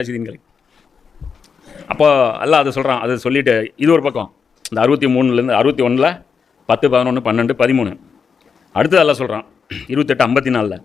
ரசீதுங்களை அப்போ அல்ல அதை சொல்கிறான் அதை சொல்லிட்டு இது ஒரு பக்கம். இந்த அறுபத்தி மூணுலேருந்து அறுபத்தி ஒன்றில் பத்து பதினொன்று பன்னெண்டு பதிமூணு. அடுத்து அல்லாஹ் சொல்கிறான் இருபத்தெட்டு ஐம்பத்தி நாலில்.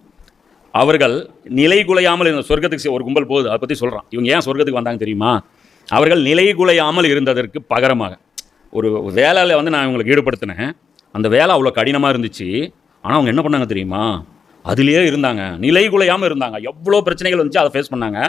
அவர்கள் நிலை குலையாமல் இருந்த சொர்க்கத்துக்கு ஒரு கும்பல் போகுது அதை பற்றி சொல்கிறான் இவங்க ஏன் சொர்க்கத்துக்கு வந்தாங்க தெரியுமா? அவர்கள் நிலை குலையாமல் இருந்ததற்கு பகரமாக. ஒரு வேலையில் வந்து நான் இவங்களுக்கு ஈடுபடுத்தினேன். அந்த வேலை அவ்வளோ கடினமாக இருந்துச்சு. ஆனால் அவங்க என்ன பண்ணாங்க தெரியுமா? அதிலேயே இருந்தாங்க. நிலை குலையாமல் இருந்தாங்க. எவ்வளோ பிரச்சனைகள் வந்துச்சு அதை ஃபேஸ் பண்ணாங்க.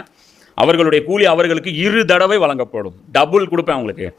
அவர்களுடைய கூலி அவர்களுக்கு இரு தடவை வழங்கப்படும். டபுள் கொடுப்பேன் அவங்களுக்கு.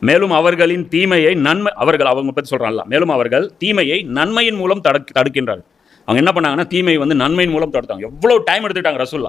மேலும் அவர்களின் தீமையை நன்மை அவர்கள் அவங்க பற்றி சொல்கிறான்ல மேலும் அவர்கள் தீமையை நன்மையின் மூலம் தடுக் தடுக்கின்றார்கள். அவங்க என்ன பண்ணாங்கன்னா தீமை வந்து நன்மையின் மூலம் தடுத்தாங்க. எவ்வளோ டைம் எடுத்துக்கிட்டாங்க ரசூல்லா.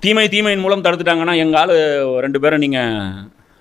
தீமை தீமையின் மூலம் தடுத்துட்டாங்கன்னா எங்கள் ஆள் ரெண்டு பேரும் நீங்கள்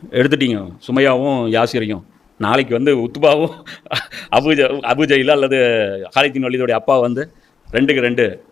எடுத்துட்டீங்க. சுமையாவும் யாசிரியும். நாளைக்கு வந்து உத்துபாவும் அபுஜ அபுஜையில் அல்லது ஹாலித்தின் வலிதோடைய அப்பா வந்து ரெண்டுக்கு ரெண்டு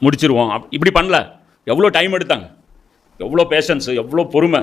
முடிச்சிருவோம். அப்- இப்படி பண்ணல. எவ்வளோ டைம் எடுத்தாங்க? எவ்வளோ பேஷன்ஸ் எவ்வளோ பொறுமை?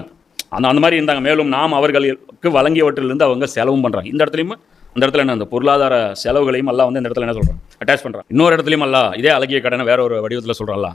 அந்த அந்த மாதிரி இருந்தாங்க. மேலும் நாம் அவர்களுக்கு வழங்கியவற்றிலிருந்து அவங்க செலவும் பண்ணுறாங்க இந்த இடத்துலையும் அந்த இடத்துல என்ன அந்த பொருளாதார செலவுகளையும் எல்லாம் வந்து இந்த இடத்துல என்ன சொல்கிறான் அட்டாச் பண்ணுறான் இன்னொரு இடத்துலையும் அல்ல இதே அழகிய கடனை வேற ஒரு வடிவத்தில் சொல்கிறான்ல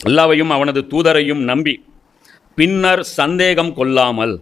அல்லாவையும் அவனது தூதரையும் நம்பி பின்னர் சந்தேகம் கொள்ளாமல்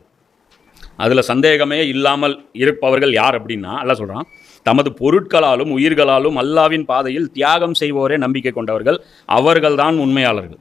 அதில் சந்தேகமே இல்லாமல் இருப்பவர்கள் யார் அப்படின்னா அல்ல சொல்கிறான் தமது பொருட்களாலும் உயிர்களாலும் அல்லாவின் பாதையில் தியாகம் செய்வோரே நம்பிக்கை கொண்டவர்கள் அவர்கள்தான் உண்மையாளர்கள்.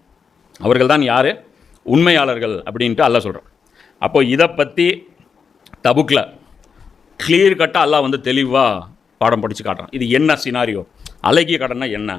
அவர்கள் தான் யார்? உண்மையாளர்கள் அப்படின்ட்டு அல்லா சொல்கிறான் அப்போ இதை பற்றி தபுக்கில் கிளியர் கட்டாக அல்லாஹ் வந்து தெளிவாக பாடம் படித்து காட்டுறான். இது என்ன சினாரியோ அழகிய கடன்னா என்ன?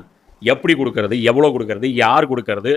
எப்படி கொடுக்கறது? எவ்வளோ கொடுக்கறது? யார் கொடுக்கறது?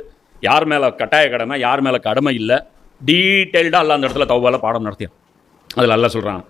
யார் மேலே கட்டாய கடமை? யார் மேலே கடமை இல்லை? டீட்டெயில்டாக அல்லாஹ் அந்த இடத்துல தவ்வால பாடம் நடத்தியான். அதில் அல்ல சொல்கிறான்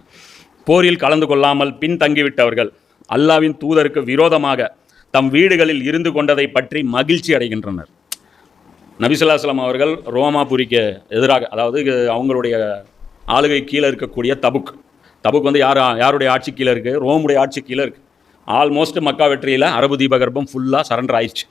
போரில் கலந்து கொள்ளாமல் பின்தங்கிவிட்டவர்கள் அல்லாவின் தூதருக்கு விரோதமாக தம் வீடுகளில் இருந்து கொண்டதை பற்றி மகிழ்ச்சி அடைகின்றனர். நபிசுல்லாஸ்லாம் அவர்கள் ரோமாபுரிக்கு எதிராக அதாவது அவங்களுடைய ஆளுகை கீழே இருக்கக்கூடிய தபுக். தபுக் வந்து யார் யாருடைய ஆட்சி கீழே இருக்குது ரோமுடைய ஆட்சி கீழே இருக்குது ஆல்மோஸ்ட் மக்கா வெற்றியில் அரபு தீபகற்பம் ஃபுல்லாக சரண்டர் ஆயிடுச்சு.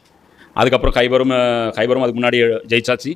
அதுக்கப்புறம் கைபரும் கைபரும் அதுக்கு முன்னாடி ஜெயிச்சாச்சு.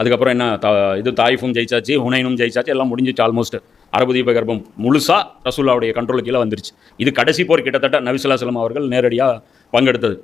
அதுக்கப்புறம் என்ன த இது தாயிஃபும் ஜெயிச்சாச்சு ஹுனைனும் ஜெயிச்சாச்சு எல்லாம் முடிஞ்சிச்சு ஆல்மோஸ்ட் அரபு தீபகற்பம் முழுசாக ரசூல்லாவுடைய கண்ட்ரோலுக்கு கீழே வந்துருச்சு. இது கடைசி போர் கிட்டத்தட்ட நபிசுல்லாஸ்லாம் அவர்கள் நேரடியாக பங்கெடுத்தது.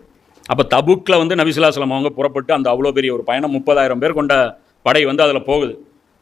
அப்போ தபுக்கில் வந்து நபிசுல்லாஸ்லாம் அவங்க புறப்பட்டு அந்த அவ்வளோ பெரிய ஒரு பயணம் முப்பதாயிரம் பேர் கொண்ட படை வந்து அதில் போகுது.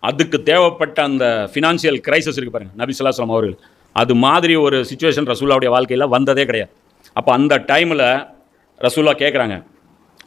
அதுக்கு தேவைப்பட்ட அந்த ஃபினான்ஷியல் கிரைசஸ் இருக்கு பாருங்கள் நபிசுல்லாஸ்லாம் அவர்கள். அது மாதிரி ஒரு சுச்சுவேஷன் ரசூல்லாவுடைய வாழ்க்கையில் வந்ததே கிடையாது. அப்போ அந்த டைமில் ரசூல்லா கேட்குறாங்க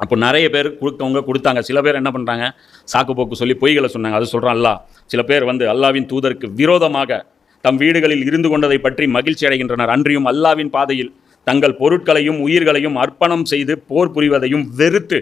அப்போ நிறைய பேர் கொடுத்தவங்க கொடுத்தாங்க. சில பேர் என்ன பண்ணுறாங்க சாக்கு போக்கு சொல்லி பொய்களை சொன்னாங்க. அது சொல்கிறான் அல்லாஹ். சில பேர் வந்து அல்லாவின் தூதருக்கு விரோதமாக தம் வீடுகளில் இருந்து கொண்டதை பற்றி மகிழ்ச்சி அடைகின்றனர். அன்றியும் அல்லாவின் பாதையில் தங்கள் பொருட்களையும் உயிர்களையும் அர்ப்பணம் செய்து போர் புரிவதையும் வெறுத்து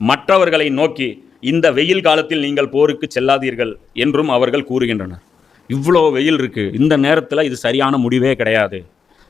மற்றவர்களை நோக்கி இந்த வெயில் காலத்தில் நீங்கள் போருக்கு செல்லாதீர்கள் என்றும் அவர்கள் கூறுகின்றனர். இவ்வளோ வெயில் இருக்குது இந்த நேரத்தில் இது சரியான முடிவே கிடையாது.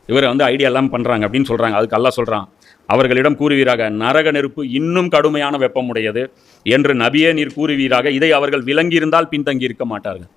இவர் வந்து ஐடியா எல்லாம் பண்ணுறாங்க அப்படின்னு சொல்கிறாங்க அதுக்கு அல்லாஹ் சொல்கிறான் அவர்களிடம் கூறுவீராக நரக நெருப்பு இன்னும் கடுமையான வெப்பமுடையது என்று நபியே நீர் கூறுவீராக இதை அவர்கள் விளங்கியிருந்தால் பின்தங்கி இருக்க மாட்டார்கள்.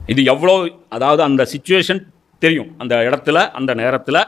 இது எவ்வளோ அதாவது அந்த சுச்சுவேஷன் தெரியும். அந்த இடத்துல அந்த நேரத்தில்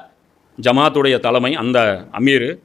ஜமாத்துடைய தலைமை அந்த அமீர்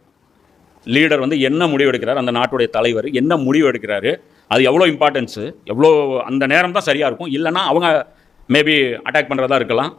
லீடர் வந்து என்ன முடிவு எடுக்கிறார் அந்த நாட்டுடைய தலைவர் என்ன முடிவு எடுக்கிறாரு அது எவ்வளோ இம்பார்ட்டன்ஸு எவ்வளோ அந்த நேரம் தான் சரியாக இருக்கும் இல்லைன்னா அவங்க மேபி அட்டாக் பண்ணுறதா இருக்கலாம்.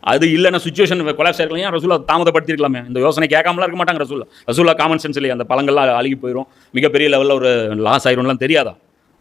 அது இல்லைன்னா சுச்சுவேஷன் கொலாப்ஸ் இருக்கலாம் ஏன் ரசூலா தாமதப்படுத்திருக்கலாமே? இந்த யோசனை கேட்காமலாம் இருக்க மாட்டாங்க ரசூலா. ரசூலா காமன் சென்ஸ் இல்லையா அந்த பழங்கள்லாம் அழுகி போயிடும் மிகப்பெரிய லெவலில் ஒரு லாஸ் ஆயிரும்லாம் தெரியாதா?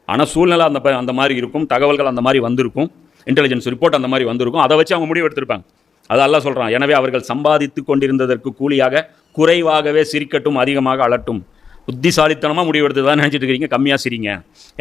ஆனால் சூழ்நிலை அந்த ப- அந்த மாதிரி இருக்கும் தகவல்கள் அந்த மாதிரி வந்திருக்கும் இன்டெலிஜென்ஸ் ரிப்போர்ட் அந்த மாதிரி வந்திருக்கும் அதை வச்சு அவங்க முடிவு எடுத்திருப்பாங்க. அது சொல்கிறான் எனவே அவர்கள் சம்பாதித்து கொண்டிருந்ததற்கு கூலியாக குறைவாகவே சிரிக்கட்டும் அதிகமாக அலட்டும். புத்திசாலித்தனமாக முடிவெடுத்து தான் நினச்சிட்டு இருக்கிறீங்க கம்மியாக சிரிங்க.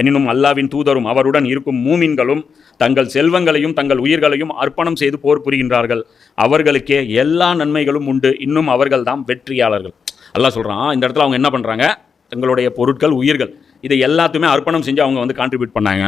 எனினும் அல்லாவின் தூதரும் அவருடன் இருக்கும் மூமின்களும் தங்கள் செல்வங்களையும் தங்கள் உயிர்களையும் அர்ப்பணம் செய்து போர் புரிகின்றார்கள். அவர்களுக்கே எல்லா நன்மைகளும் உண்டு. இன்னும் அவர்கள்தாம் வெற்றியாளர்கள். அல்லாஹ் சொல்கிறான் இந்த இடத்துல அவங்க என்ன பண்ணுறாங்க தங்களுடைய பொருட்கள் உயிர்கள் இதை எல்லாத்தையுமே அர்ப்பணம் செஞ்சு அவங்க வந்து கான்ட்ரிபியூட் பண்ணாங்க.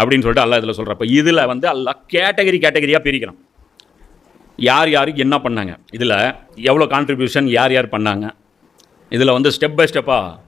அப்படின்னு சொல்லிட்டு அல்லாஹ் இதில் சொல்கிறப்ப இதில் வந்து அல்லாஹ் கேட்டகரி கேட்டகரியாக பிரிக்கிறான் யார் யாருக்கு என்ன பண்ணாங்க? இதில் எவ்வளோ கான்ட்ரிபியூஷன் யார் யார் பண்ணாங்க? இதில் வந்து ஸ்டெப் பை ஸ்டெப்பாக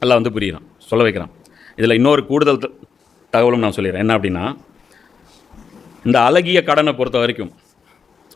எல்லாம் வந்து புரியிறான் சொல்ல வைக்கிறான் இதில் இன்னொரு கூடுதல் த- தகவலும் நான் சொல்லிடுறேன். என்ன அப்படின்னா இந்த அழகிய கடனை பொறுத்த வரைக்கும்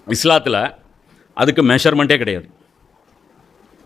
இஸ்லாத்தில் அதுக்கு மெஷர்மெண்ட்டே கிடையாது.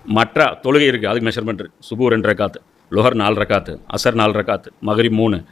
மற்ற தொழுகை இருக்குது அதுக்கு மெஷர்மெண்ட் இருக்குது சுபு ரெண்டு ரக்காத்து லுஹர் நாலு ரக்காத்து அசர் நாலு ரக்காத்து மகரி மூணு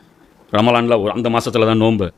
ரமலானில் ஒரு அந்த மாதத்தில் தான் நோன்பு.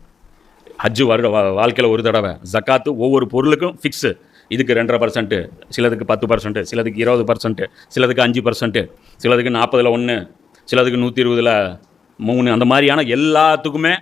ஹஜ்ஜு வருட வா- வாழ்க்கையில் ஒரு தடவை. ஜக்காத்து ஒவ்வொரு பொருளுக்கும் ஃபிக்ஸு இதுக்கு ரெண்டரை பர்சன்ட்டு சிலதுக்கு பத்து பர்சன்ட்டு சிலதுக்கு இருபது பர்சன்ட்டு சிலதுக்கு அஞ்சு பர்சன்ட்டு சிலதுக்கு நாற்பதில் ஒன்று சிலதுக்கு நூற்றி இருபதில் மூணு. அந்த மாதிரியான எல்லாத்துக்குமே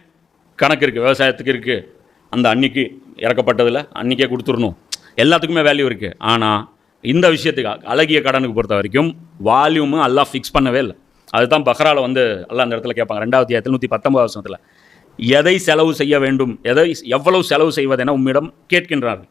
கணக்கு இருக்குது விவசாயத்துக்கு இருக்குது அந்த அன்னைக்கு இறக்கப்பட்டதில் அன்றைக்கே கொடுத்துடணும். எல்லாத்துக்குமே வேல்யூ இருக்குது ஆனால் இந்த விஷயத்துக்கு அழகிய கடனுக்கு பொறுத்த வரைக்கும் வால்யூமும் எல்லாம் ஃபிக்ஸ் பண்ணவே இல்லை. அதுதான் பஹ்ராவில் வந்து எல்லாம் அந்த இடத்துல கேட்பாங்க. ரெண்டாவது அத்தியாயத்தில் நூற்றி பத்தொம்பது வருஷத்தில் எதை செலவு செய்ய வேண்டும்? எதை எவ்வளவு செலவு செய்வதென உம்மிடம் கேட்கின்றார்கள்.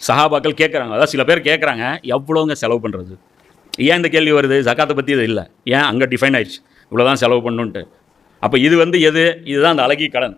சஹாபாக்கள் கேட்குறாங்க. அதாவது சில பேர் கேட்குறாங்க எவ்வளோங்க செலவு பண்ணுறது ஏன் இந்த கேள்வி வருது? ஜக்காத்தை பற்றி இது இல்லை. ஏன் அங்கே டிஃபைன் ஆயிடுச்சு? இவ்வளோ தான் செலவு பண்ணணுன்ட்டு அப்போ இது வந்து எது? இதுதான் அந்த அழகி கடன்.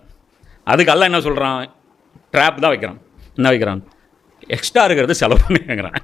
அதுக்கு அல்ல என்ன சொல்கிறான் ட்ராப் தான் வைக்கிறான். என்ன வைக்கிறான்? எக்ஸ்ட்ரா இருக்கிறது செலவு பண்ணுங்கிறான்.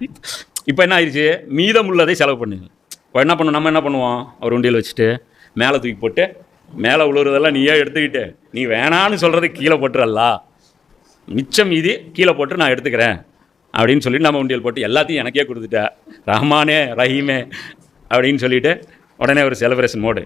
இப்போ என்ன ஆயிடுச்சு மீதம் உள்ளதை செலவு பண்ணுங்க. இப்போ என்ன பண்ணுவோம் நம்ம என்ன பண்ணுவோம்? ஒரு உண்டியல் வச்சுட்டு மேலே தூக்கி போட்டு மேலே உழுவுறதெல்லாம் நீயே எடுத்துக்கிட்டு நீ வேணான்னு சொல்கிறது கீழே போட்டுறல்லா. மிச்சம் மீதி கீழே போட்டு நான் எடுத்துக்கிறேன் அப்படின்னு சொல்லி நம்ம உண்டியல் போட்டு எல்லாத்தையும் எனக்கே கொடுத்துட்டேன் ரஹ்மானே ரஹீமே அப்படின்னு சொல்லிட்டு உடனே ஒரு செலிப்ரேஷன் மோடு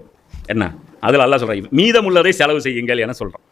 என்ன? அதில் எல்லாம் சொல்கிறேன் மீதம் உள்ளதை செலவு செய்யுங்கள் என சொல்கிறோம்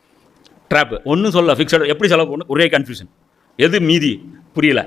ட்ராப் ஒன்றும் சொல்ல ஃபிக்ஸட் எப்படி செலவு பண்ணணும்? ஒரே கன்ஃபியூஷன் எது மீதி? புரியல.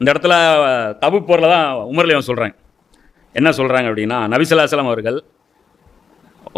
இந்த இடத்துல தபு போரில் தான் உமர்லையும் சொல்கிறேன் என்ன சொல்கிறாங்க அப்படின்னா நபிசல்லாசலம் அவர்கள்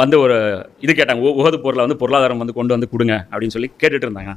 வந்து ஒரு இது கேட்டாங்க உகது பொருளை போரில் வந்து பொருளாதாரம் வந்து கொண்டு வந்து கொடுங்க அப்படின்னு சொல்லி கேட்டுட்டு இருந்தாங்க.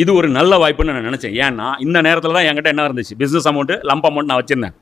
இது ஒரு நல்ல வாய்ப்புன்னு நான் நினச்சேன். ஏன்னா இந்த நேரத்தில் தான் என்கிட்ட என்ன இருந்துச்சு? பிஸ்னஸ் அமௌண்ட்டு லம்ப் அமௌண்ட் நான் வச்சுருந்தேன்.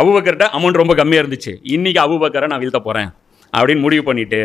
அவுபக்கர்கிட்ட அமௌண்ட் ரொம்ப கம்மியாக இருந்துச்சு. இன்றைக்கி அவுபக்கரை நான் வீழ்த்த போகிறேன் அப்படின்னு முடிவு பண்ணிவிட்டு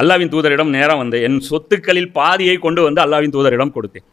அல்லாவின் தூதரிடம் நேரம் வந்து என் சொத்துக்களில் பாதியை கொண்டு வந்து அல்லாவின் தூதரிடம் கொடுத்தேன்.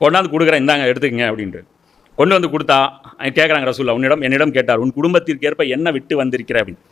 கொண்டாந்து கொடுக்குறேன் இந்தாங்க எடுத்துக்கங்க அப்படின்ட்டு. கொண்டு வந்து கொடுத்தா கேட்குறாங்க ரசூல்லா உன்னிடம் என்னிடம் கேட்டார் உன் குடும்பத்திற்கேற்ப என்ன விட்டு வந்திருக்கிற அப்படின்னு.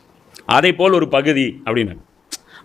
அதை போல் ஒரு பகுதி அப்படின்னு.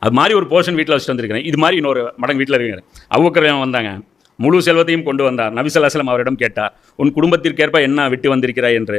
அது மாதிரி ஒரு போர்ஷன் வீட்டில் வச்சுட்டு வந்திருக்கிறேன். இது மாதிரி இன்னொரு மடங்கு வீட்டில் இருக்கிறேன். அவ்வக்கரையும் வந்தாங்க. முழு செல்வத்தையும் கொண்டு வந்தார். நபிசல்லாஸ்லம் அவரிடம் கேட்டார். உன் குடும்பத்திற்கேற்ப என்ன விட்டு வந்திருக்கிறாய் என்று.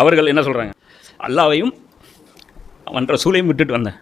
அவர்கள் என்ன சொல்கிறாங்க அல்லாவையும் அவன் ரசூலையும் விட்டுட்டு வந்தேன்.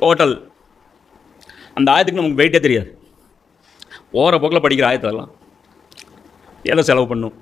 டோட்டல் அந்த ஆயத்துக்கு நமக்கு வெயிட்டே தெரியாது. போகிற போக்கில் படிக்கிற ஆயத்தெல்லாம் எதை செலவு பண்ணும்?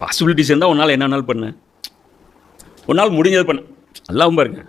பாசிபிலிட்டிஸ் இருந்தால் உன்னால் என்னன்னாலும் பண்ணு. உன்னால் முடிஞ்சது பண்ணு. எல்லாம் பாருங்க.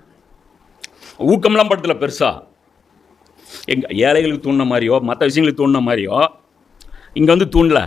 ஊக்கம்லாம் படத்தில் பெருசாக எங்கள் ஏழைகளுக்கு தூண்டின மாதிரியோ மற்ற விஷயங்களுக்கு தூண்டின மாதிரியோ இங்கே வந்து தூண்டல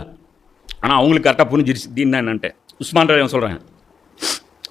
ஆனால் அவங்களுக்கு கரெக்டாக புரிஞ்சிருச்சு. தீன் என்னன்ட்டு. உஸ்மான் ரலியம் சொல்கிறேன்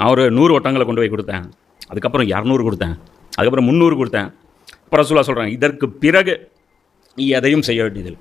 அவர் நூறு ஒட்டங்களை கொண்டு போய் கொடுத்தேன். அதுக்கப்புறம் இரநூறு கொடுத்தேன். அதுக்கப்புறம் முந்நூறு கொடுத்தேன். அப்புறம் சொல்லா சொல்கிறேன் இதற்கு பிறகு நீ எதையும் செய்ய வேண்டியது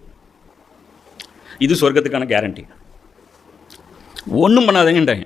இது சொர்க்கத்துக்கான கேரண்டி ஒன்றும் பண்ணாதேங்கன்றாங்க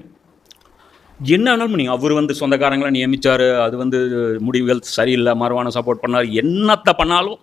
என்ன ஆனாலும் நீங்கள் அவர் வந்து சொந்தக்காரங்களை நியமித்தார் அது வந்து முடிவுகள் சரியில்லை மறுவான சப்போர்ட் பண்ணார் என்னத்தை பண்ணாலும்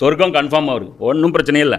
சொர்க்கம் கன்ஃபார்ம் ஆகுது. ஒன்றும் பிரச்சனையே இல்லை.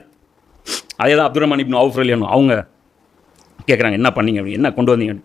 அதே தான் அப்துல் ரஹ்மான் இப்னு அவுஃப் அவங்க கேட்குறாங்க என்ன பண்ணீங்க? அப்படின்னு என்ன கொண்டு வந்தீங்க?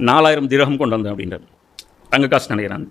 நாலாயிரம் திரகம் கொண்டு வந்தேன் அப்படின்றார். தங்க காசு நினைக்கிறேன்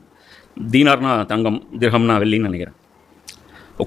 தீனார்னா தங்கம் திரகம்னா வெள்ளின்னு நினைக்கிறேன்.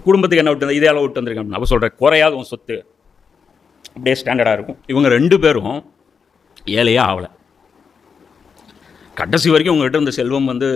குடும்பத்துக்கு என்ன விட்டு இதே அளவு விட்டு வந்திருக்கேன் அப்போ சொல்கிறேன் குறையாத உன் சொத்து. அப்படியே ஸ்டாண்டர்டாக இருக்கும். இவங்க ரெண்டு பேரும் ஏழையாக ஆகலை. கடைசி வரைக்கும் உங்கள்கிட்ட இருந்த செல்வம் வந்து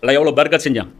எல்லாம் எவ்வளோ பர்க்கத் செஞ்சான்?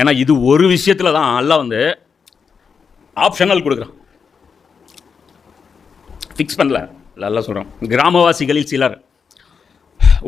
ஏன்னா இது ஒரு விஷயத்தில் தான் எல்லாம் வந்து ஆப்ஷனல் கொடுக்குறான். ஃபிக்ஸ் பண்ணல நல்லா சொல்கிறோம் கிராமவாசிகளில் சிலர்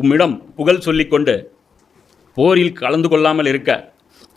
உம்மிடம் புகழ் சொல்லிக்கொண்டு போரில் கலந்து கொள்ளாமல் இருக்க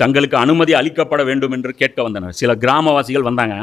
தங்களுக்கு அனுமதி அளிக்கப்பட வேண்டும் என்று கேட்க வந்தனர். சில கிராமவாசிகள் வந்தாங்க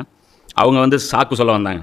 அவங்க வந்து சாக்கு சொல்ல வந்தாங்க.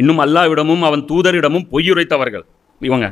இன்னும் அல்லாவிடமும் அவன் தூதரிடமும் பொய்யுரைத்தவர்கள் இவங்க.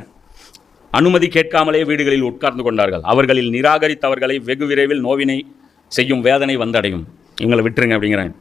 அனுமதி கேட்காமலே வீடுகளில் உட்கார்ந்து கொண்டார்கள். அவர்களில் நிராகரித்தவர்களை வெகு விரைவில் நோவினை செய்யும் வேதனை வந்தடையும். எங்களை விட்டுருங்க அப்படிங்கிறேன்.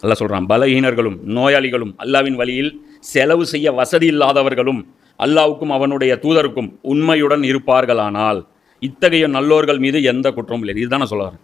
நல்லா சொல்கிறான் பலஹீனர்களும் நோயாளிகளும் அல்லாவின் வழியில் செலவு செய்ய வசதி இல்லாதவர்களும் அல்லாவுக்கும் அவனுடைய தூதருக்கும் உண்மையுடன் இருப்பார்களானால் இத்தகைய நல்லோர்கள் மீது எந்த குற்றமும் இல்லை. இதுதான் நான்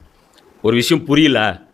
ஒரு விஷயம் புரியல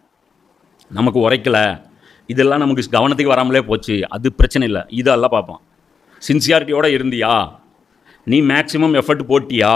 நமக்கு உரைக்கல இதெல்லாம் நமக்கு கவனத்துக்கு வராமலே போச்சு அது பிரச்சனை இல்லை. இதெல்லாம் பார்ப்போம் சின்சியாரிட்டியோடு இருந்தியா? நீ மேக்ஸிமம் எஃபர்ட் போட்டியா?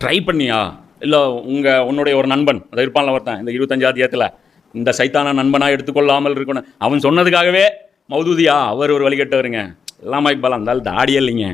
ட்ரை பண்ணியா? இல்லை உங்கள் உன்னுடைய ஒரு நண்பன் அதை இருப்பான்ல ஒருத்தன் இந்த இருபத்தஞ்சாவது இந்த சைத்தான நண்பனாக எடுத்துக்கொள்ளாமல் இருக்கணும். அவன் சொன்னதுக்காகவே மௌதூதியா அவர் ஒரு வழிகட்டவருங்க எல்லாமா இப்பலாம் இருந்தாலும் தாடியே இல்லைங்க.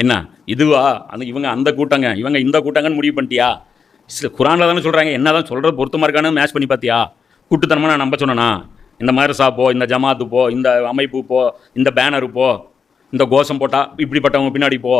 என்ன? இதுவா? அந்த இவங்க அந்த கூட்டங்க இவங்க இந்த கூட்டங்கன்னு முடிவு பண்ணிட்டியா? குரானில் தானே சொல்கிறாங்க என்ன தான் சொல்கிறது பொருத்தமாக இருக்கான்னு மேட்ச் பண்ணி பார்த்தியா கூட்டுத்தனமாக நான் நம்ப சொன்னேனா? இந்த மதரசா போ இந்த ஜமாத்து போ இந்த அமைப்பு போ இந்த பேனர் போ இந்த கோஷம் போட்டால் இப்படிப்பட்டவங்க பின்னாடி போ.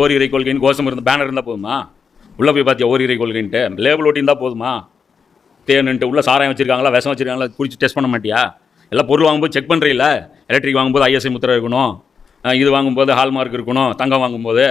ஓரிரை கொள்கைன்னு கோஷம் இருந்த பேனர் இருந்தால் போதுமா? உள்ளே போய் பார்த்தியா ஓரிரை கொள்கைன்ட்டு? லேபிள் ஓட்டி இருந்தால் போதுமா? தேனுன்ட்டு உள்ள சாராயம் வச்சிருக்காங்களா விஷம் வச்சிருக்காங்களா குடிச்சு டெஸ்ட் பண்ண மாட்டியா? எல்லாம் பொருள் வாங்கும்போது செக் பண்ணுறீல்ல எலக்ட்ரிக் வாங்கும்போது ஐஎஸ்ஐ முத்திரை இருக்கணும். இது வாங்கும்போது ஹால்மார்க் இருக்கணும் தங்கம் வாங்கும்போது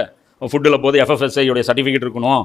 ஃபுட்டில் போது எஃப்எஃப்எஸ்ஐயுடைய சர்டிஃபிகேட் இருக்கணும்.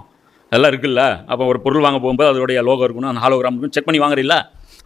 அதெல்லாம் இருக்குல்ல? அப்போ ஒரு பொருள் வாங்க போகும்போது அதோடைய லோகோ இருக்கணும் அந்த ஹாலோகிராம் இருக்கும் செக் பண்ணி வாங்குறீல்ல?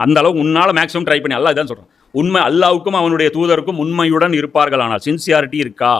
அந்த அளவுக்கு உன்னால் மேக்ஸிமம் ட்ரை பண்ணி எல்லாம் இதான் சொல்கிறேன் உண்மை அல்லாவுக்கும் அவனுடைய தூதருக்கும் உண்மையுடன் இருப்பார்கள் ஆனால் சின்சியாரிட்டி இருக்கா?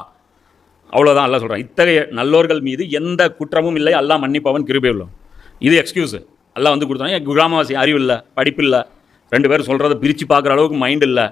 அவ்வளோதான் அல்ல சொல்கிறான் இத்தகைய நல்லோர்கள் மீது எந்த குற்றமும் இல்லை. அல்லா மன்னிப்பவன் கிருபை உள்ளவன் இது எக்ஸ்கியூஸு எல்லாம் வந்து கொடுத்தாங்க கிராமவாசி அறிவு இல்லை படிப்பு இல்லை. ரெண்டு பேரும் சொல்கிறத பிரித்து பார்க்குற அளவுக்கு மைண்ட் இல்லை.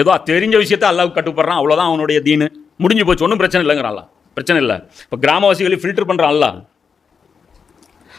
ஏதோ தெரிஞ்ச விஷயத்த அல்லாவுக்கு கட்டுப்படுறான். அவ்வளோதான் அவனுடைய தீனு. முடிஞ்சு போச்சு ஒன்றும் பிரச்சனை இல்லைங்கிறான் பிரச்சனை இல்லை. இப்போ கிராமவாசிகளை ஃபில்டர் பண்ணுறான் அல்ல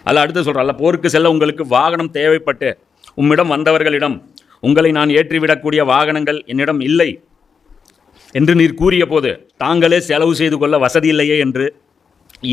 அல்ல அடுத்து சொல்கிறான் அல்ல போருக்கு செல்ல உங்களுக்கு வாகனம் தேவைப்பட்டு உம்மிடம் வந்தவர்களிடம் உங்களை நான் ஏற்றிவிடக்கூடிய வாகனங்கள் என்னிடம் இல்லை. என்று நீர் கூறிய போது தாங்களே செலவு செய்து கொள்ள வசதி இல்லையே என்று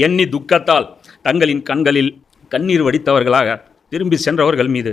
எண்ணி துக்கத்தால் தங்களின் கண்களில் கண்ணீர் வடித்தவர்களாக திரும்பி சென்றவர்கள் மீது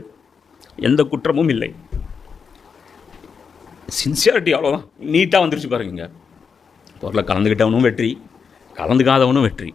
எந்த குற்றமும் இல்லை. சின்சியாரிட்டி அவ்வளோதான் நீட்டாக வந்துருச்சு பாருங்க. பொருளை கலந்துக்கிட்டவனும் வெற்றி கலந்துக்காதவனும் வெற்றி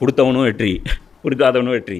கொடுத்தவனும் வெற்றி கொடுக்காதவனும் வெற்றி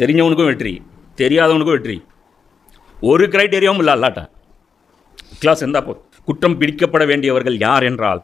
தெரிஞ்சவனுக்கும் வெற்றி தெரியாதவனுக்கும் வெற்றி. ஒரு க்ரைட்டேரியாவும் இல்லை அல்லாட்டா. கிளாஸ் இருந்தால் போதும். குற்றம் பிடிக்கப்பட வேண்டியவர்கள் யார் என்றால்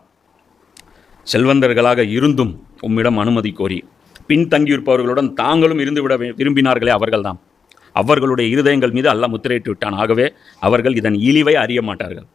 செல்வந்தர்களாக இருந்தும் உம்மிடம் அனுமதி கோரி பின்தங்கியிருப்பவர்களுடன் தாங்களும் இருந்துவிட விரும்பினார்களே அவர்கள்தான் அவர்களுடைய இருதயங்கள் மீது அல்லாஹ் முத்திரையிட்டு விட்டான். ஆகவே அவர்கள் இதன் இழிவை அறிய மாட்டார்கள்.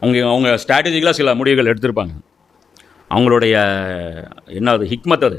அவங்க அவங்க ஸ்ட்ராட்டஜிக்கலாக சில முடிவுகள் எடுத்திருப்பாங்க. அவங்களுடைய என்ன அது ஹிக்மத் அது.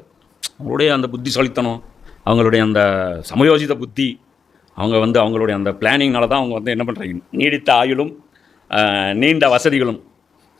அவங்களுடைய அந்த புத்திசாலித்தனம் அவங்களுடைய அந்த சமயோஜித புத்தி அவங்க வந்து அவங்களுடைய அந்த பிளானிங்னால தான் அவங்க வந்து என்ன பண்ணுறாங்க நீடித்த ஆயுளும் நீண்ட வசதிகளும்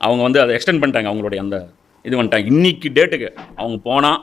அவங்க வந்து அதை எக்ஸ்டெண்ட் பண்ணிட்டாங்க அவங்களுடைய அந்த இது பண்ணிட்டாங்க இன்னைக்கு டேட்டுக்கு அவங்க போனால்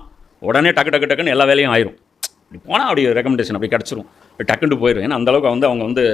உடனே டக்கு டக்கு டக்குன்னு எல்லா வேலையும் ஆயிரும். இப்படி போனால் அப்படி ரெக்கமெண்டேஷன் அப்படி கிடச்சிரும். டக்குன்ட்டு போயிடும் ஏன்னா அந்தளவுக்கு வந்து அவங்க வந்து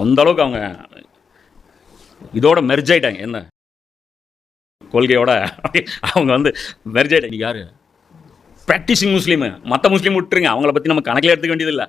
அந்தளவுக்கு அவங்க இதோட மெர்ஜ் ஆயிட்டாங்க. என்ன? கொள்கையோட அவங்க வந்து மெர்ஜ் ஆயிட்டாங்க. யார்? ப்ராக்டிசிங் முஸ்லீமு மற்ற முஸ்லீம் விட்டுருங்க. அவங்கள பற்றி நம்ம கணக்கில் எடுத்துக்க வேண்டியதில்லை.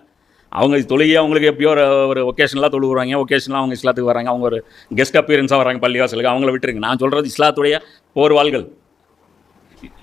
அவங்க தொழுகையே அவங்களுக்கு எப்பயோ ஒரு ஒரு ஒகேஷனலாக தொழுகிறாங்க ஒகேஷனலாக அவங்க இஸ்லாத்துக்கு வராங்க அவங்க ஒரு கெஸ்ட் அப்பியரன்ஸாக வராங்க பள்ளிவாசலுக்கு அவங்கள விட்டுருங்க. நான் சொல்கிறது இஸ்லாத்துடைய போர்வாள்கள்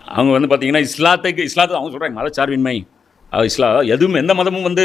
அவங்க வந்து பார்த்திங்கன்னா இஸ்லாத்துக்கு இஸ்லாத்தை அவங்க சொல்கிறாங்க மதச்சார்பின்மை. இஸ்லா எதுவும் எந்த மதமும் வந்து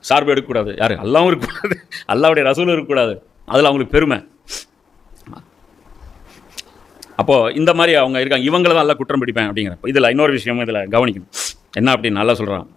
சார்பு எடுக்கக்கூடாது. யார்? அல்லாவும் இருக்கக்கூடாது. அல்லாவுடைய ரசூலும் இருக்கக்கூடாது. அதில் அவங்களுக்கு பெருமை. அப்போது இந்த மாதிரி அவங்க இருக்காங்க. இவங்கள தான் நல்லா குற்றம் பிடிப்பேன் அப்படிங்கிற. இதில் இன்னொரு விஷயம் இதில் கவனிக்கணும். என்ன அப்படின்னு நல்லா சொல்கிறான்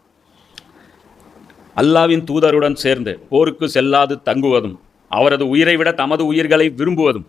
அல்லாவின் தூதருடன் சேர்ந்து போருக்கு செல்லாது தங்குவதும் அவரது உயிரை விட தமது உயிர்களை விரும்புவதும்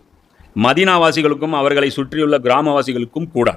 மதீனாவாசிகளுக்கும் அவர்களை சுற்றியுள்ள கிராமவாசிகளுக்கும் கூட.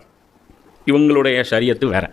இவங்களுடைய சரியத்து வேற.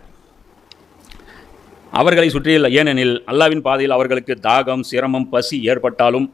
அவர்களை சுற்றியுள்ள ஏனெனில் அல்லாவின் பாதையில் அவர்களுக்கு தாகம் சிரமம் பசி ஏற்பட்டாலும்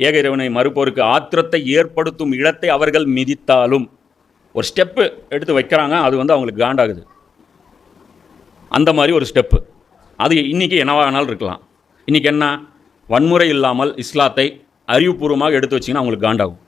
ஏக இறைவனை மறுப்போருக்கு ஆத்திரத்தை ஏற்படுத்தும் இடத்தை அவர்கள் மிதித்தாலும் ஒரு ஸ்டெப்பு எடுத்து வைக்கிறாங்க அது வந்து அவங்களுக்கு காண்டாகுது அந்த மாதிரி ஒரு ஸ்டெப்பு அது இன்றைக்கி என்னவானாலும் இருக்கலாம். இன்றைக்கி என்ன? வன்முறை இல்லாமல் இஸ்லாத்தை அறிவுபூர்வமாக எடுத்து வச்சிங்கன்னா அவங்களுக்கு காண்டாகும்.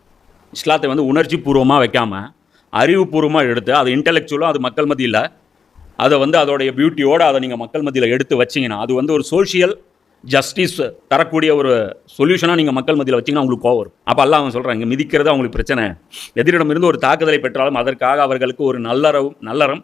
இஸ்லாத்தை வந்து உணர்ச்சி பூர்வமாக வைக்காமல் அறிவுபூர்வமாக எடுத்து அது இன்டெலெக்சுவலாக அது மக்கள் மத்தியில் அதை வந்து அதோடைய பியூட்டியோடு அதை நீங்கள் மக்கள் மத்தியில் எடுத்து வச்சிங்கன்னா அது வந்து ஒரு சோஷியல் ஜஸ்டிஸ் தரக்கூடிய ஒரு சொல்யூஷனாக நீங்கள் மக்கள் மத்தியில் வச்சிங்கன்னா உங்களுக்கு கோவம் வரும். அப்போ அல்லாஹ் அவன் சொல்கிறாங்க இங்கே மிதிக்கிறது அவங்களுக்கு பிரச்சனை. எதிரிடமிருந்து ஒரு தாக்குதலை பெற்றாலும் அதற்காக அவர்களுக்கு ஒரு நல்லறவும் நல்லறம்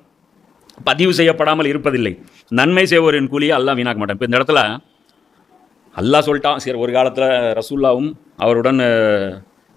பதிவு செய்யப்படாமல் இருப்பதில்லை. நன்மை செய்வோரின் கூலியை எல்லாம் வீணாக்க மாட்டேன். இப்போ இந்த இடத்துல அல்லாஹ் சொல்லிட்டான் சரி ஒரு காலத்தில் ரசூல்லாவும் அவருடன்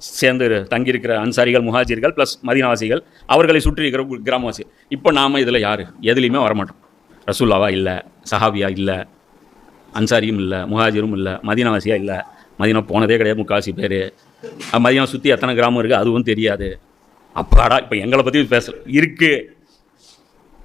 சேர்ந்து தங்கியிருக்கிற அன்சாரிகள் முஹாஜிர்கள் ப்ளஸ் மதீனாவாசிகள் அவர்களை சுற்றி இருக்கிற கிராமவாசி. இப்போ நாம் இதில் யார்? எதுலேயுமே வரமாட்டோம். ரசூல்லாவா இல்லை சஹாபியா இல்லை அன்சாரியும் இல்லை முஹாஜிரும் இல்லை மதீனாவாசியா இல்லை. மதினா போனதே கிடையாது முக்காசி பேர். மதினா சுற்றி எத்தனை கிராமம் இருக்குது அதுவும் தெரியாது. அப்பாடா இப்போ எங்களை பற்றி பேச இருக்குது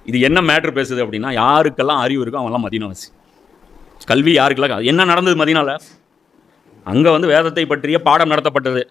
இது என்ன மேட்ரு பேசுது அப்படின்னா யாருக்கெல்லாம் அறிவு இருக்கோ அவங்களாம் மதீனாவாசி. கல்வி யாருக்கெல்லாம் என்ன நடந்தது மதினால? அங்கே வந்து வேதத்தை பற்றிய பாடம் நடத்தப்பட்டது.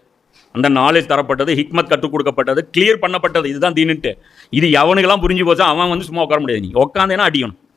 அந்த நாலேஜ் தரப்பட்டது ஹிக்மத் கற்றுக் கொடுக்கப்பட்டது கிளியர் பண்ணப்பட்டது. இதுதான் தீனுட்டு. இது எவனுக்கெல்லாம் புரிஞ்சு போச்சா அவன் வந்து சும்மா உட்கார முடியாது. நீ உட்காந்தேன்னா அடிக்கணும்?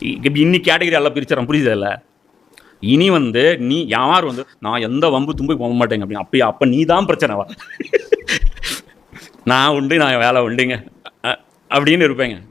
இன்னி கேட்டகரி எல்லாம் பிரிச்சிடறேன். புரியுதுல்ல இனி வந்து நீ யார் வந்து நான் எந்த வம்பு தும்பி போக மாட்டேங்க அப்படின்னு. அப்படி அப்போ நீ தான் பிரச்சனைவா நான் உண்டு நான் வேலை உண்டுங்க. அ- அப்படின்னு இருப்பேங்க.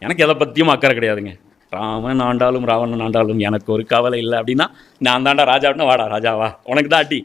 எனக்கு எதை பற்றியும் அக்கறை கிடையாதுங்க. ராமன் ஆண்டாலும் ராவணன் ஆண்டாலும் எனக்கு ஒரு கவலை இல்லை அப்படின்னா நான் தாண்டா ராஜாவுன்னா வாடா ராஜாவா? உனக்கு தான் அட்டி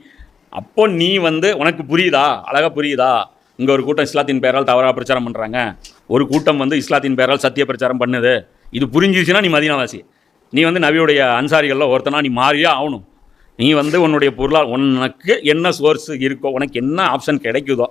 அப்போ நீ வந்து உனக்கு புரியுதா? அழகாக புரியுதா? இங்கே ஒரு கூட்டம் இஸ்லாத்தின் பெயரால் தவறாக பிரச்சாரம் பண்ணுறாங்க ஒரு கூட்டம் வந்து இஸ்லாத்தின் பெயரால் சத்திய பிரச்சாரம் பண்ணுது. இது புரிஞ்சிச்சுன்னா நீ மதினவாசி நீ வந்து நபியுடைய அன்சாரிகளில் ஒருத்தனா நீ மாறியே ஆகணும். நீ வந்து உன்னுடைய பொருளால் உனக்கு என்ன சோர்ஸ் இருக்கோ உனக்கு என்ன ஆப்ஷன் கிடைக்குதோ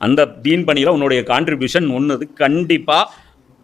அந்த தீன் பணியில் உன்னுடைய கான்ட்ரிபியூஷன் ஒன்றுது கண்டிப்பாக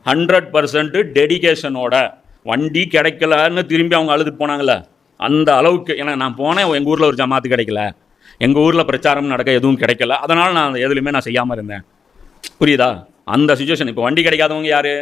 ஹண்ட்ரட் பர்சன்ட்டு டெடிகேஷனோட வண்டி கிடைக்கலன்னு திரும்பி அவங்க அழுதுட்டு போனாங்கல்ல? அந்த அளவுக்கு ஏன்னா நான் போனேன் எங்கள் ஊரில் ஒரு ஜமாத்து கிடைக்கல. எங்கள் ஊரில் பிரச்சாரம் நடக்க எதுவும் கிடைக்கல. அதனால் நான் எதுலையுமே நான் செய்யாமல் இருந்தேன். புரியுதா? அந்த சுச்சுவேஷன் இப்போ வண்டி கிடைக்காதவங்க யார்?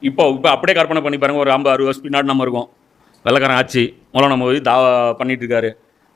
இப்போ இப்போ அப்படியே கற்பனை பண்ணி பாருங்க ஒரு ஐம்பது அறுபது வருஷம் பின்னாடி நம்ம இருக்கோம். வெள்ளக்காரன் ஆச்சு மூலம் நம்ம போய் தாவா பண்ணிட்டு இருக்காரு.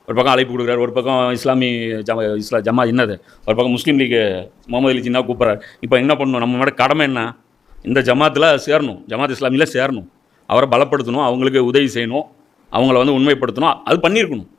ஒரு பக்கம் அழைப்பு கொடுக்குறாரு ஒரு பக்கம் இஸ்லாமி ஜமா இஸ்லா ஜமா என்னது? ஒரு பக்கம் முஸ்லீம் லீக் முகமது அலி ஜின்னா கூப்பிட்றாரு. இப்போ என்ன பண்ணணும்? நம்ம கடமை என்ன? இந்த ஜமாத்தில் சேரணும். ஜமாத் இஸ்லாமியில் சேரணும். அவரை பலப்படுத்தணும் அவங்களுக்கு உதவி செய்யணும் அவங்கள வந்து உண்மைப்படுத்தணும் அது பண்ணியிருக்கணும்.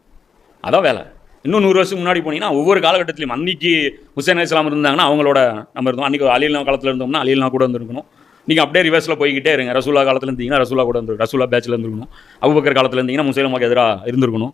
அதான் வேலை. இன்னும் நூறு வருஷம் முன்னாடி போனீங்கன்னா ஒவ்வொரு காலகட்டத்திலையும் அன்னைக்கு ஹுசேன் அலி இஸ்லாம் இருந்தாங்கன்னா அவங்களோட நம்ம இருந்தோம். அன்றைக்கி அலிலா காலத்தில் இருந்தோம்னா அலிலா கூட இருந்திருக்கணும். நீங்கள் அப்படியே ரிவர்ஸில் போய்கிட்டே இருங்க. ரசூலா காலத்தில் இருந்தீங்கன்னா ரசூலா கூட இருந்து ரசூலா பேச்சில் இருந்திருக்கணும். அபுபக்கர் காலத்தில் இருந்தீங்கன்னா முஸ்லீமுக்கு எதிராக இருந்திருக்கணும்.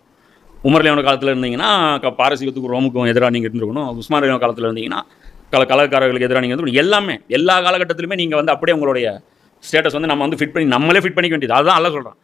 உமர்லியான காலத்தில் இருந்தீங்கன்னா பாரசீகத்துக்கு பாரசீகத்துக்கும் ரோமுக்கும் எதிராக நீங்கள் இருந்திருக்கணும். உஸ்மானியான காலத்தில் இருந்தீங்கன்னா கல கலக்காரர்களுக்கு எதிராக நீங்கள் இருந்திருக்கணும். எல்லாமே எல்லா காலகட்டத்திலுமே நீங்கள் வந்து அப்படியே உங்களுடைய ஸ்டேட்டஸ் வந்து நம்ம வந்து ஃபிட் பண்ணி நம்மளே ஃபிட் பண்ணிக்க வேண்டியது. அதுதான் அல்ல சொல்கிறான்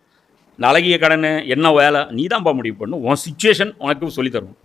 இந்த அழகிய கடன் என்ன வேலை நீ தான்ப்பா முடிவு பண்ணும் உன் சுச்சுவேஷன் உனக்கு சொல்லித்தரும்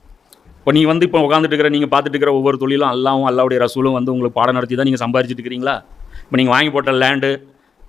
இப்போ நீ வந்து இப்போ உட்காந்துட்டு இருக்கிற நீங்கள் பார்த்துட்டு இருக்கிற ஒவ்வொரு தொழிலும் அல்லாவும் அல்லாவுடைய ரசூலும் வந்து உங்களுக்கு பாடம் நடத்தி தான் நீங்கள் சம்பாரிச்சிட்டு இருக்கிறீங்களா? இப்போ நீங்கள் வாங்கி போட்ட லேண்டு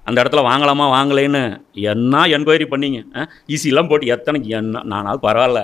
அந்த இடத்துல வாங்கலாமா வாங்கலேன்னு என்ன என்கொயரி பண்ணீங்க? ஈஸிலாம் போட்டு எத்தனை என்ன நானாவது பரவாயில்ல.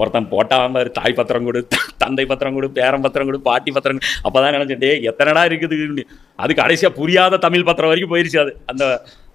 ஒருத்தன் போட்டால் தாய் பத்திரம் கொடு தந்தை பத்திரம் கொடு பேரன் பத்திரம் கொடு பாட்டி பத்திரம் கொடு. அப்போ தான் நினச்சேன் டே எத்தனைடா இருக்குது அது கடைசியாக புரியாத தமிழ் பத்திரம் வரைக்கும் போயிருச்சு அது. அந்த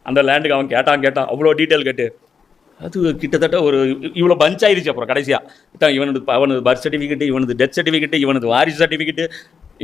அந்த லேண்டுக்கு அவன் கேட்டான் கேட்டான். அவ்வளோ டீட்டெயில் கேட்டு அது கிட்டத்தட்ட ஒரு இவ்வளோ பஞ்ச் ஆயிடுச்சு அப்புறம் கடைசியாக இவனது அவனது பர்த் சர்டிஃபிகேட்டு இவனது டெத் சர்டிஃபிகேட் இவனது வாரிசு சர்டிஃபிகேட்டு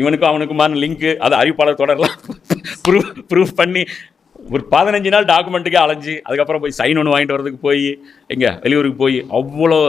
இவனுக்கும் அவனுக்குமான லிங்க்கு அது அறிவிப்பாளர் தொடரலாம் ப்ரூஃப் ப்ரூஃப் பண்ணி ஒரு பதினஞ்சு நாள் டாக்குமெண்ட்டுக்கே அலைஞ்சு அதுக்கப்புறம் போய் சைன் ஒன்று வாங்கிட்டு வரதுக்கு போய் எங்கே வெளியூருக்கு போய் அவ்வளோ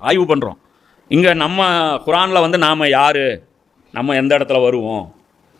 ஆய்வு பண்ணுறோம் இங்கே நம்ம குரானில் வந்து நாம் யார்? நம்ம எந்த இடத்துல வருவோம்?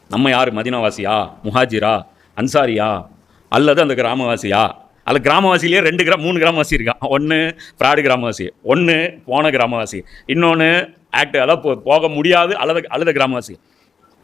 நம்ம யார்? மதினாவாசியா? முஹாஜிரா? அன்சாரியா? அல்லது அந்த கிராமவாசியா? அதில் கிராமவாசிலேயே ரெண்டு கிராம் மூணு கிராமவாசி இருக்கான் ஒன்று ஃப்ராடு கிராமவாசி ஒன்று போன கிராமவாசி இன்னொன்று ஆக்ட் அதாவது போ- போக முடியாது அல்லது அழுத கிராமவாசி.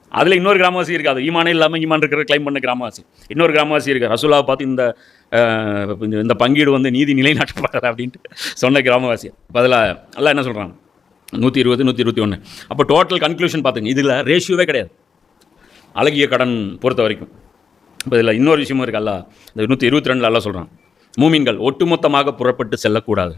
அதில் இன்னொரு கிராமவாசி இருக்காது. அது ஈமானே இல்லாமல் ஈமான் இருக்கிற கிளைம் பண்ண கிராமவாசி. இன்னொரு கிராமவாசி இருக்கு ரசூலாவை பார்த்து இந்த இந்த- பங்கீடு வந்து நீதி நிலைநாட்டப்படாது அப்படின்ட்டு சொன்ன கிராமவாசி. இப்போ அதில் எல்லாம் என்ன சொல்கிறாங்க நூற்றி இருபது நூற்றி இருபத்தி ஒன்று அப்போ டோட்டல் கன்க்ளூஷன் பார்த்துங்க. இதில் ரேஷியோவே கிடையாது. அழகிய கடன் பொறுத்த வரைக்கும். இப்போ இதில் இன்னொரு விஷயமும் இருக்குல்ல இந்த நூற்றி இருபத்தி ரெண்டில் எல்லாம் சொல்கிறான் மூமின்கள் ஒட்டுமொத்தமாக புறப்பட்டு செல்லக்கூடாது.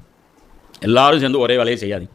எல்லாரும் சேர்ந்து ஒரே வேலையை செய்யாது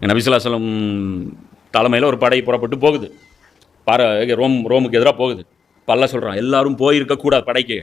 நபிசுல்லா சொல்லம் தலைமையில் ஒரு படை புறப்பட்டு போகுது. பார ரோம் ரோமுக்கு எதிராக போகுது. பல்ல சொல்கிறான் எல்லாரும் போயிருக்கக்கூடாது படைக்கு.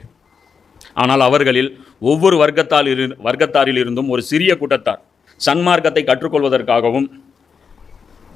ஆனால் அவர்களில் ஒவ்வொரு வர்க்கத்தால் இரு வர்க்கத்தாரில் இருந்தும் ஒரு சிறிய கூட்டத்தார் சன்மார்க்கத்தை கற்றுக்கொள்வதற்காகவும்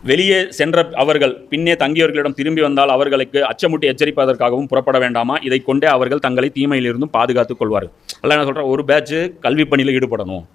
வெளியே சென்ற அவர்கள் பின்னே தங்கியவர்களிடம் திரும்பி வந்தால் அவர்களுக்கு அச்சமுட்டி எச்சரிப்பதற்காகவும் புறப்பட வேண்டாமா? இதை கொண்டே அவர்கள் தங்களை தீமையிலிருந்தும் பாதுகாத்துக் கொள்வார்கள். அல்ல என்ன சொல்கிறேன் ஒரு பேட்ச் கல்வி பணியில் ஈடுபடணும்.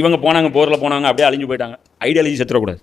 இவங்க போனாங்க போரில் போனாங்க அப்படியே அழிஞ்சு போயிட்டாங்க. ஐடியாலஜி செத்துடக்கூடாது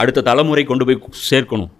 அடுத்த தலைமுறை கொண்டு போய் சேர்க்கணும்.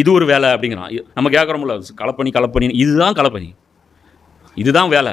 இது ஒரு வேலை அப்படிங்கிறான். நம்ம கேட்குறோம்ல கலப்பணி கலப்பணி இதுதான் கலப்பணி. இதுதான் வேலை.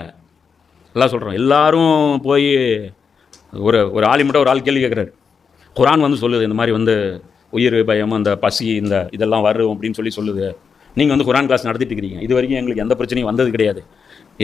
எல்லாம் சொல்கிறோம் எல்லாரும் போய் ஒரு ஒரு ஆளி மட்டும் ஒரு ஆள் கேள்வி கேட்குறாரு குரான் வந்து சொல்லுது இந்த மாதிரி வந்து உயிர் பயம் அந்த பசி இந்த இதெல்லாம் வரும் அப்படின்னு சொல்லி சொல்லுது. நீங்கள் வந்து குரான் கிளாஸ் நடத்திட்டு இருக்கிறீங்க. இது வரைக்கும் எங்களுக்கு எந்த பிரச்சனையும் வந்தது கிடையாது.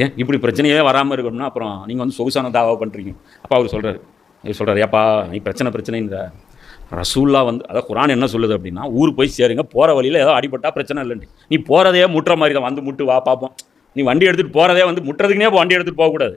ஏன்? இப்படி பிரச்சனையே வராமல் இருக்கணும்னா அப்புறம் நீங்கள் வந்து சொகுசான தாவா பண்ணுறீங்க அப்பா அவர் சொல்கிறார் இவர் சொல்கிறார் ஏப்பா நீ பிரச்சனை பிரச்சனைங்கிற ரசூல்லா வந்து அதாவது குரான் என்ன சொல்லுது அப்படின்னா ஊர் போய் சேருங்க போகிற வழியில் ஏதோ அடிபட்டா பிரச்சனை இல்லைன்ட்டு. நீ போகிறதே முட்டுற மாதிரி தான் வந்து முட்டு வா பார்ப்போம் நீ வண்டி எடுத்துகிட்டு போகிறதே வந்து முட்டுறதுக்குனே வண்டி எடுத்துகிட்டு போகக்கூடாது.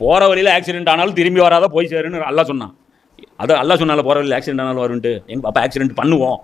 போகிற வழியில் ஆக்சிடென்ட் ஆனாலும் திரும்பி வராத போய் சேருன்னு அல்லா சொன்னான். அது அல்லா சொன்னால போகிற வழியில் ஆக்சிடென்ட் ஆனாலும் வரும்ட்டு எங்கள் பாப்பா ஆக்சிடென்ட் பண்ணுவோம்.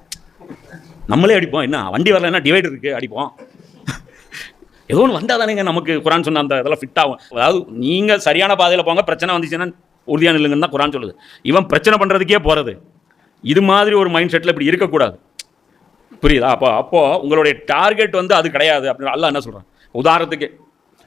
நம்மளே அடிப்போம். என்ன வண்டி வரல என்ன டிவைடர் இருக்குது அடிப்போம். ஏதோ ஒன்று வந்தால் தானேங்க நமக்கு குரான் சொன்ன அந்த இதெல்லாம் ஃபிட் ஆகும். அதாவது நீங்கள் சரியான பாதையில் போங்க பிரச்சனை வந்துச்சுன்னா உறுதியான இல்லைங்கன்னு தான் குரான் சொல்லுது. இவன் பிரச்சனை பண்ணுறதுக்கே போகிறது இது மாதிரி ஒரு மைண்ட் செட்டில் இப்படி இருக்கக்கூடாது. புரியுதா? அப்போ அப்போது உங்களுடைய டார்கெட் வந்து அது கிடையாது. அப்படின்னு அல்லாஹ் என்ன சொல்கிறான் உதாரணத்துக்கு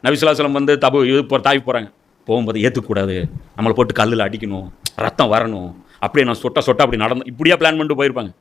நபிசுல்லாசலம் வந்து தபு இது போ தாய் போகிறாங்க போகும்போது ஏற்றுக்கூடாது நம்மளை போட்டு கல்லில் அடிக்கணும். ரத்தம் வரணும். அப்படியே நான் சொட்ட சொட்ட அப்படி நடந்து இப்படியே பிளான் பண்ணிட்டு போயிருப்பாங்க.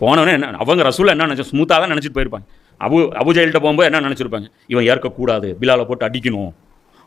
போனவனே என்ன அவங்க ரசூலில் என்ன நினச்சா ஸ்மூத்தாக தான் நினச்சிட்டு போயிருப்பாங்க. அபு அபுஜெயில்கிட்ட போகும்போது என்ன நினச்சிருப்பாங்க? இவன் ஏற்கக்கூடாது. பிலாலை போட்டு அடிக்கணும்.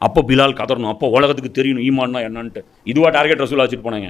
அப்போ பிலால் கதறணும். அப்போ உலகத்துக்கு தெரியணும் ஈமான்னா என்னன்ட்டு. இதுவா டார்கெட் ரசூலாக வச்சுட்டு போனாங்க.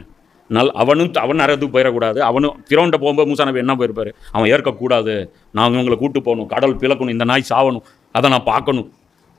நல் அவனும் அவன் நரகத்துக்கு போயிடக்கூடாது அவனும் திரோண்ட போகும்போது மூசா நபி என்ன போயிருப்பார்? அவன் ஏற்கக்கூடாது. நான் உங்களை கூட்டு போகணும் கடல் பிளக்கணும் இந்த நாய் சாவணும் அதை நான் பார்க்கணும்.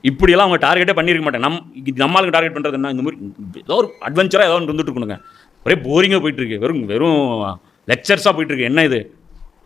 இப்படியெல்லாம் அவங்க டார்கெட்டே பண்ணியிருக்க மாட்டேன். நம் நம்மளுக்கு டார்கெட் பண்ணுறது என்ன? இந்த மாதிரி ஏதோ ஒரு அட்வென்ச்சராக ஏதோ ஒன்று இருந்துட்டு இருக்கணுங்க ஒரே போரிங்காக போயிட்டுருக்கு. வெறும் வெறும் லெக்சர்ஸாக போயிட்டுருக்கு. என்ன இது?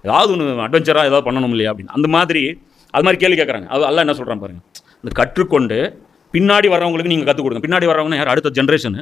ஏதாவது ஒன்று அட்வென்ச்சராக ஏதாவது பண்ணணும் இல்லையா அப்படின்னு. அந்த மாதிரி அது மாதிரி கேள்வி கேட்குறாங்க அது எல்லாம் என்ன சொல்கிறான் பாருங்கள் இந்த கற்றுக்கொண்டு பின்னாடி வரவங்களுக்கு நீங்கள் கற்றுக் கொடுங்க. பின்னாடி வரவங்க யார்? அடுத்த ஜென்ரேஷனு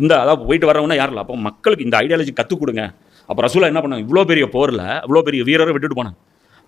இந்த அதாவது போயிட்டு வரவங்கன்னா யாரில்ல அப்போ மக்களுக்கு இந்த ஐடியாலஜி கற்றுக் கொடுங்க. அப்போ ரசூலா என்ன பண்ணாங்க? இவ்வளோ பெரிய போரில் இவ்வளோ பெரிய வீரரை விட்டுட்டு போனாங்க.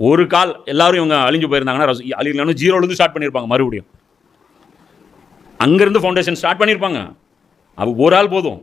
ஒரு கால் எல்லாரும் இவங்க அழிஞ்சு போயிருந்தாங்கன்னா ரசூ அழிலன்னு ஜீரோலேருந்து ஸ்டார்ட் பண்ணியிருப்பாங்க மறுபடியும். அங்கேருந்து ஃபவுண்டேஷன் ஸ்டார்ட் பண்ணியிருப்பாங்க அவ ஒரு ஆள் போதும்.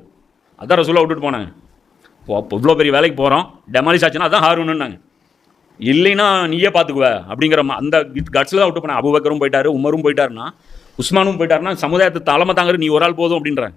அதான் ரசூலா விட்டுட்டு போனாங்க. இப்போ அப்போ இவ்வளோ பெரிய வேலைக்கு போகிறோம் டெமாலிஸ் ஆச்சுன்னா அதான் ஹாரூனுன்னாங்க இல்லைன்னா நீயே பார்த்துக்குவ அப்படிங்கிற அந்த கட்ஸில் தான் விட்டு போனேன் அபுபக்கரும் போயிட்டாரு உமரும் போயிட்டாருன்னா உஸ்மானும் போயிட்டாருன்னா சமுதாயத்தை தலைமை தாங்குற நீ ஒரு ஆள் போதும் அப்படின்றாங்க.